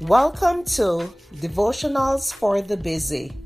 Welcome to Devotionals for the Busy.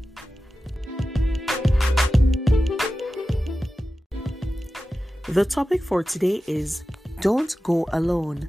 The topic for today is Don't Go Alone.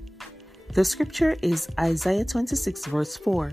The scripture is Isaiah 26, verse 4.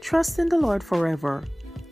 Trust in the Lord forever,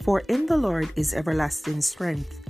for in the Lord is everlasting strength.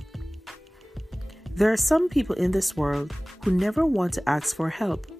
There are some people in this world who never want to ask for help.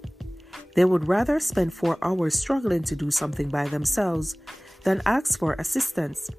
They would rather spend four hours struggling to do something by themselves than ask for assistance,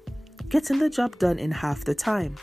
getting the job done in half the time.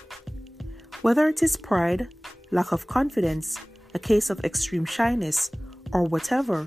Whether it is pride, lack of confidence, a case of extreme shyness, or whatever,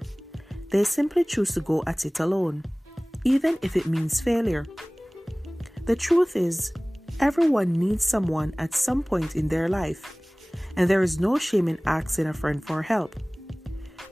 they simply choose to go at it alone, even if it means failure. The truth is, everyone needs someone at some point in their life, and there is no shame in asking a friend for help.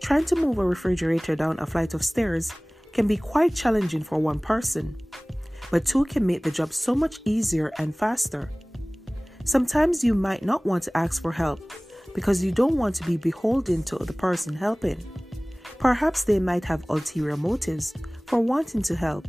Trying to move a refrigerator down a flight of stairs can be quite challenging for one person, but two can make the job so much easier and faster. Sometimes you might not want to ask for help because you don't want to be beholden to the person helping. Perhaps they might have ulterior motives for wanting to help,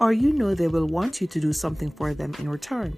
or you know they will want you to do something for them in return.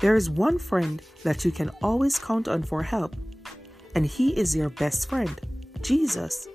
There is one friend that you can always count on for help, and he is your best friend. Jesus.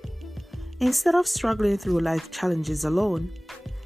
Instead of struggling through life challenges alone,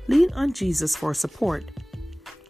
lean on Jesus for support.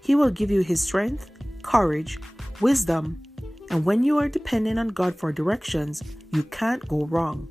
He will give you His strength, courage, wisdom, and when you are depending on God for directions, you can't go wrong.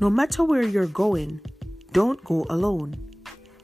No matter where you're going, don't go alone.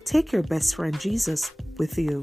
Take your best friend Jesus with you.